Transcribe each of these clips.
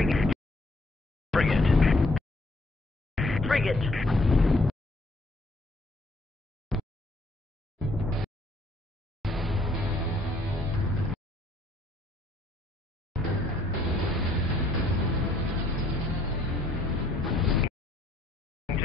Frigate. Frigate. Frigate.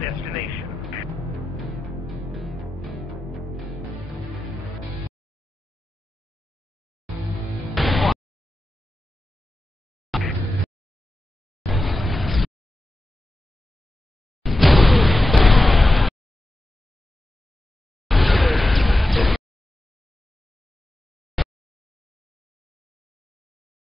Destination.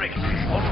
Frigate.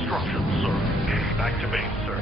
Instructions, sir. Back to base, sir.